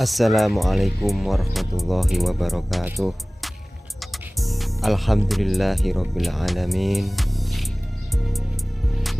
Assalamualaikum warahmatullahi wabarakatuh. Alhamdulillahirabbil alamin.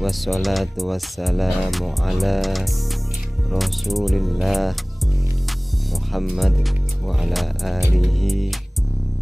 Wassalatu wassalamu ala Rasulillah Muhammad wa ala alihi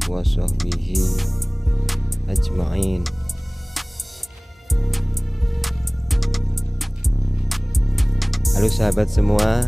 wa sahbihi ajma'in. Halo sahabat semua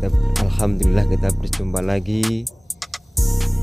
kita, Alhamdulillah kita berjumpa lagi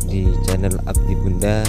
di channel Abdi Bunda.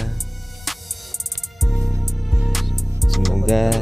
Semoga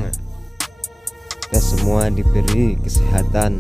kita semua diberi kesehatan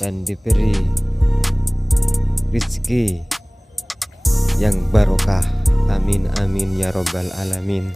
dan diberi rezeki yang barokah. Amin amin ya robbal alamin.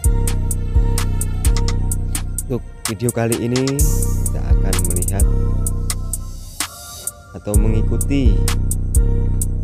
Untuk video kali ini kita akan melihat atau mengikuti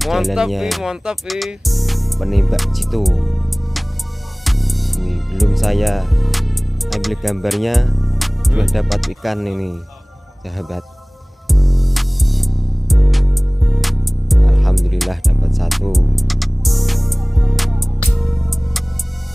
mantap jalannya ih mantap ih penembak jitu ini belum saya ambil gambarnya sudah dapat ikan ini sahabat. Alhamdulillah dapat satu.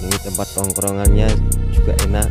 Ini tempat tongkrongannya juga enak.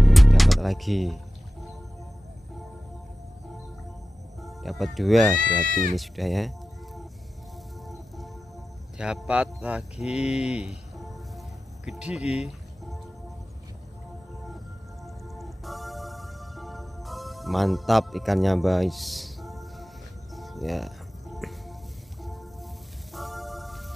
Hmm, dapat lagi dapat dua berarti ini sudah ya. Dapat lagi. Gede mantap ikannya guys ya.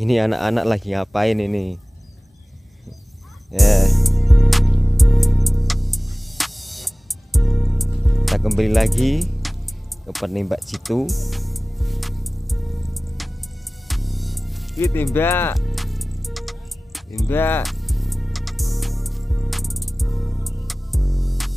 Ini anak-anak lagi ngapain ini kembali lagi ke penembak jitu. Ini tembak. Tembak.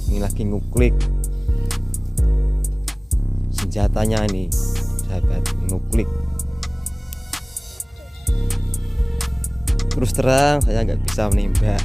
Ini lagi nguklik senjatanya ini sahabat nguklik. Terus terang saya nggak bisa menembak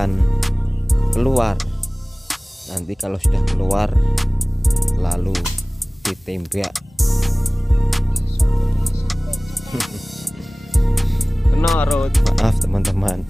ikan keluar. Nanti kalau sudah keluar lalu ditembak. Kenarut. Maaf teman-teman.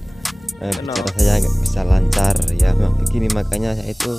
Eh, bicara saya nggak bisa lancar ya. Memang begini makanya saya itu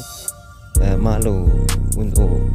eh, malu untuk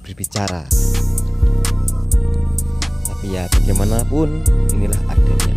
berbicara. Tapi ya bagaimanapun inilah adanya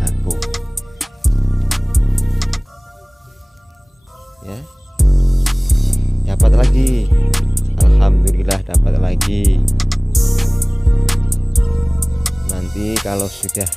kalau sudah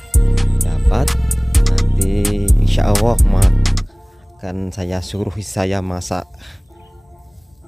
dapat nanti insya Allah akan saya suruh saya masak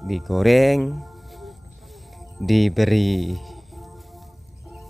digoreng diberi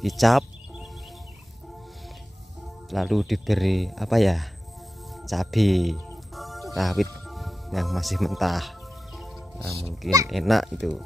kicap lalu diberi apa ya cabai rawit yang masih mentah. Nah mungkin enak itu.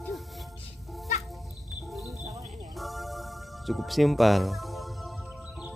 Cukup simpel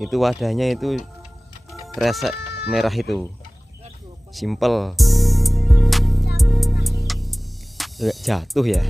itu wadahnya itu kresek merah itu. Simple jatuh ya.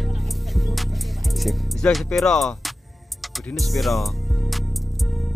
Bisa sepiro? Budine sepiro?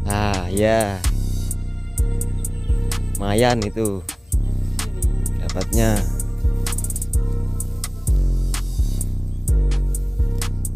Ah ya lumayan itu. Dapatnya.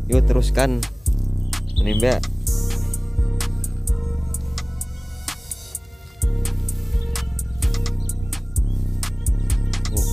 Yuk teruskan. Menembak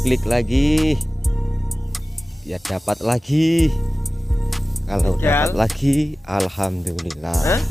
klik lagi. Ya dapat lagi. Kalau Gagal. dapat lagi alhamdulillah. Hah?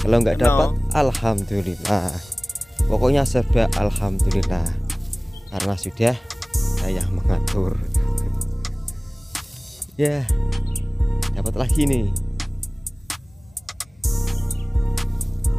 kalau nggak dapat alhamdulillah. Pokoknya serba alhamdulillah. Karena sudah saya mengatur. Ya dapat lagi nih.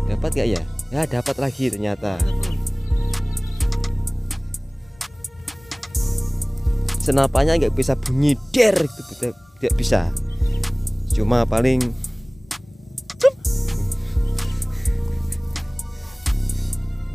Dapat gak ya? Ya dapat lagi ternyata senapannya nggak bisa bunyi der itu tidak, bisa. Cuma paling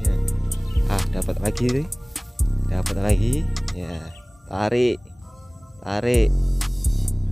ya. ah dapat lagi dapat lagi. Ya tarik. Tarik.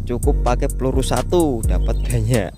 Cukup pakai peluru satu dapat banyak.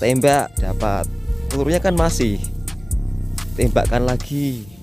Tembak dapat. Pelurunya kan masih. Tembakkan lagi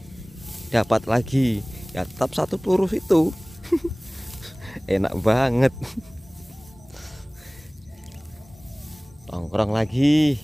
dapat lagi. Ya tetap satu peluru itu. Enak banget. Nongkrong lagi.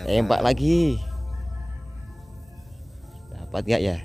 Tembak lagi. Dapat gak ya?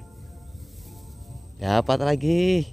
Dapat lagi.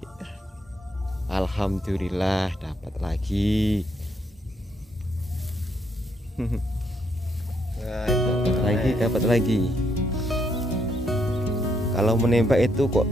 Alhamdulillah dapat lagi. Nah, itu. dapat lagi dapat lagi. Kalau menembak itu kok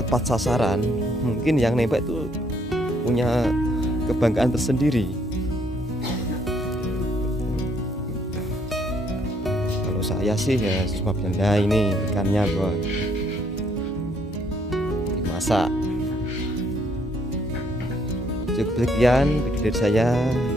tepat sasaran mungkin yang nembak itu punya kebanggaan tersendiri. Kalau saya sih ya cuma benda ini ikannya boy dimasak. Cukup sekian video dari saya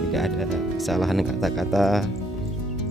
tidak ada kesalahan kata-kata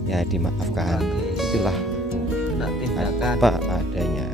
ya dimaafkan tindakan apa adanya.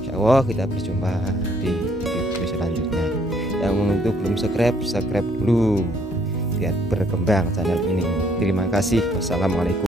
Insya Allah kita berjumpa di video selanjutnya. Yang untuk belum subscribe subscribe dulu. Biar berkembang channel ini. Terima kasih. Wassalamualaikum